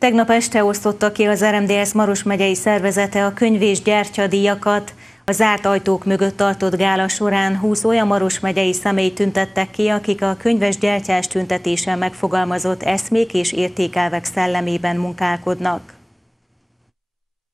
Tegnap este osztotta ki az RMDS Maros megyei szervezete a könyv és gyertyadíjakat. A zárt ajtók mögött tartott gála során 20 olyan Maros megyei személy tüntettek ki, akik a könyves gyertyás tüntetésen megfogalmazott eszmék és értékelvek szellemében munkálkodnak.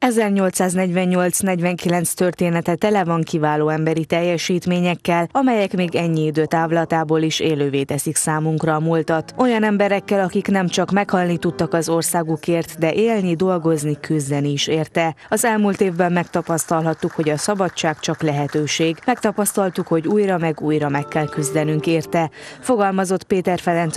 1848-49 története tele van kiváló emberi teljesítményekkel, amelyek még ennyi idő távlatából is élővé teszik számunkra a múltat. Olyan emberekkel, akik nem csak meghalni tudtak az országukért, de élni, dolgozni, küzdeni is érte. Az elmúlt évben megtapasztalhattuk, hogy a szabadság csak lehetőség. Megtapasztaltuk, hogy újra meg újra meg kell küzdenünk érte. Fogalmazott Péter Ferenc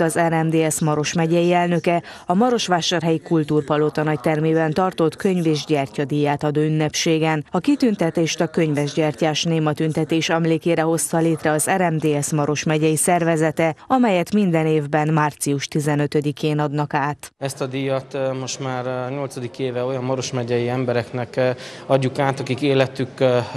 az RMDS Maros megyei elnöke, a Marosvásárhelyi Kultúrpalota nagy termében tartott könyv és gyertya díját adó ünnepségen. A kitüntetést a könyves gyertyás néma tüntetés emlékére hozta létre az RMDS Maros megyei szervezete, amelyet minden évben március 15-én adnak át. Ezt a díjat most már 8. éve olyan Maros megyei embereknek adjuk át, akik életük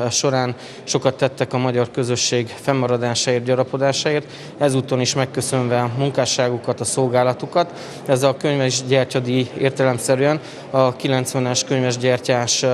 során sokat tettek a magyar közösség fennmaradásáért, gyarapodásáért, ezúton is megköszönve a munkásságukat, a szolgálatukat. Ez a könyves gyertyadíj értelemszerűen a 90-es könyves gyertyás gyertyás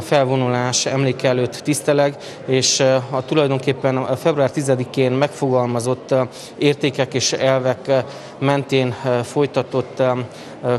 felvonulás emléke előtt tiszteleg, és a tulajdonképpen február 10-én megfogalmazott értékek és elvek mentén folytatott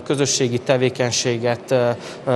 közösségi tevékenységet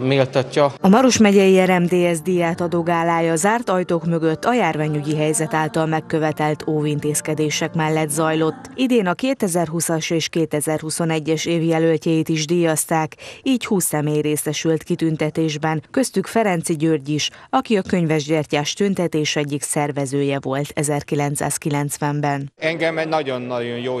méltatja. A Maros megyei RMDS díját adó gálája zárt ajtók mögött a járványügyi helyzet által megkövetelt óvintézkedések mellett zajlott. Idén a 2020-as és 2021-es évjelöltjeit is díjazták, így 20 személy részesült kitüntetésben, köztük Ferenci György is, aki a könyvesgyertyás tüntetés egyik szervezője volt 1990-ben. Engem egy nagyon-nagyon jó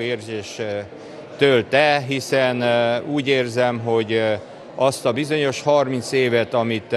érzés tölte, hiszen úgy érzem, hogy azt a bizonyos 30 évet, amit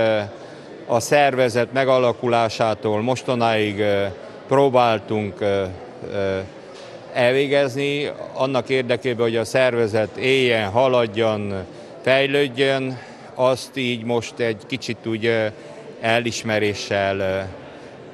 a szervezet megalakulásától mostanáig próbáltunk elvégezni, annak érdekében, hogy a szervezet éljen, haladjon, fejlődjön, azt így most egy kicsit úgy elismeréssel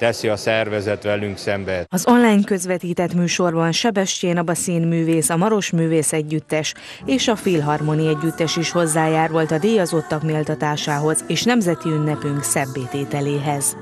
teszi a szervezet velünk szembe. Az online közvetített műsorban Sebestyén Abaszín művész, a Maros Művész Együttes és a Filharmoni Együttes is hozzájárult a díjazottak méltatásához és nemzeti ünnepünk szebbétételéhez.